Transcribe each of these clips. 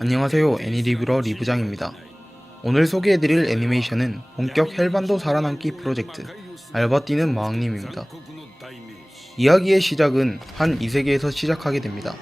안녕하세요 애니리뷰러 리부장입니다. 오늘 소개해드릴 애니메이션은 본격 헬반도 살아남기 프로젝트 알바 뛰는 마왕님입니다. 이야기의 시작은 한 이세계에서 시작하게 됩니다.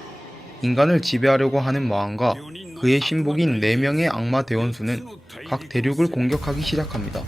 인간을 지배하려고 하는 마왕과 그의 신복인 4명의 악마 대원수는 각 대륙을 공격하기 시작합니다.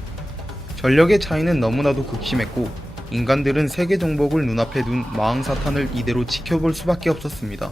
전력의 차이는 너무나도 극심했고 인간들은 세계 정복을 눈앞에 둔 마왕 사탄을 이대로 지켜볼 수밖에 없었습니다.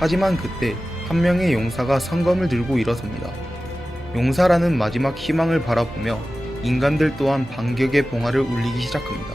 하지만 그때 한 명의 용사가 성검을 들고 일어섭니다. 용사라는 마지막 희망을 바라보며 인간들 또한 반격의 봉화를 울리기 시작합니다.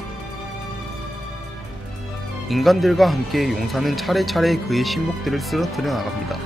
인간들과 함께 용사는 차례차례 그의 신복들을 쓰러뜨려 나갑니다.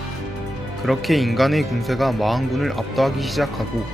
그렇게 인간의 군세가 마왕군을 압도하기 시작하고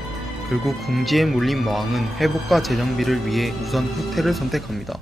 결국 궁지에 몰린 마왕은 회복과 재정비를 위해 우선 후퇴를 선택합니다.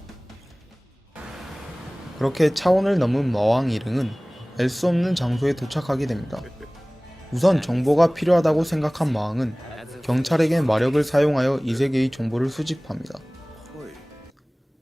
그렇게 차원을 넘은 마왕 일행은 알 수 없는 장소에 도착하게 됩니다. 우선 정보가 필요하다고 생각한 마왕은 경찰에게 마력을 사용하여 이 세계의 정보를 수집합니다.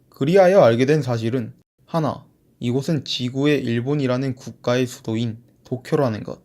그리하여 알게 된 사실은 하나, 이곳은 지구의 일본이라는 국가의 수도인 도쿄라는 것.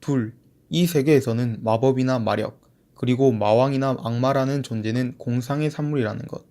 둘, 이 세계에서는 마법이나 마력, 그리고 마왕이나 악마라는 존재는 공상의 산물이라는 것.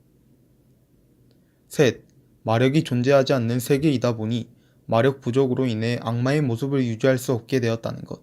셋, 마력이 존재하지 않는 세계이다 보니 마력 부족으로 인해 악마의 모습을 유지할 수 없게 되었다는 것.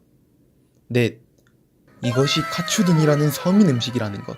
넷, 이것이 카츠둔이라는 서민 음식이라는 것.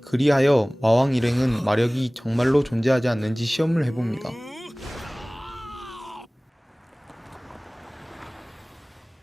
그리하여 마왕 일행은 마력이 정말로 존재하지 않는지 시험을 해봅니다.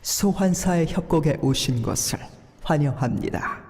소환사의 협곡에 오신 것을 환영합니다.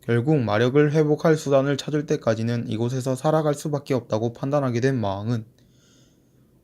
결국 마력을 회복할 수단을 찾을 때까지는 이곳에서 살아갈 수밖에 없다고 판단하게 된 마왕은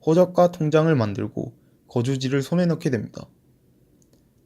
호적과 통장을 만들고 거주지를 손에 넣게 됩니다.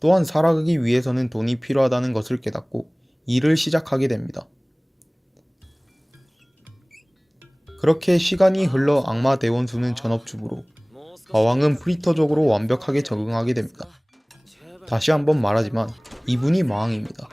또한 살아가기 위해서는 돈이 필요하다는 것을 깨닫고 일을 시작하게 됩니다. 그렇게 시간이 흘러 악마 대원수는 전업주부로 마왕은 프리터족으로 완벽하게 적응하게 됩니다. 다시 한번 말하지만 이분이 마왕입니다.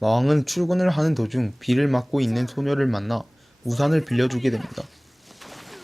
마왕은 출근을 하는 도중 비를 맞고 있는 소녀를 만나 우산을 빌려주게 됩니다.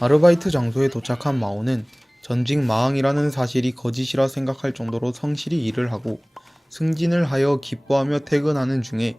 아르바이트 장소에 도착한 마오는 전직 마왕이라는 사실이 거짓이라 생각할 정도로 성실히 일을 하고 승진을 하여 기뻐하며 퇴근하는 중에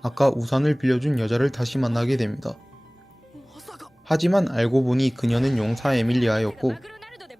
아까 우산을 빌려준 여자를 다시 만나게 됩니다. 하지만 알고 보니 그녀는 용사 에밀리아였고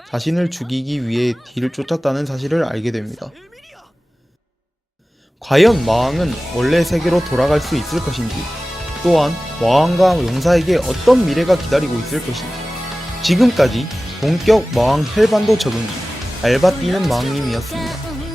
자신을 죽이기 위해 뒤를 쫓았다는 사실을 알게 됩니다. 과연 마왕은 원래 세계로 돌아갈 수 있을 것인지, 또한 마왕과 용사에게 어떤 미래가 기다리고 있을 것인지, 지금까지 본격 마왕 헬반도 적응기 알바 뛰는 마왕님이었습니다.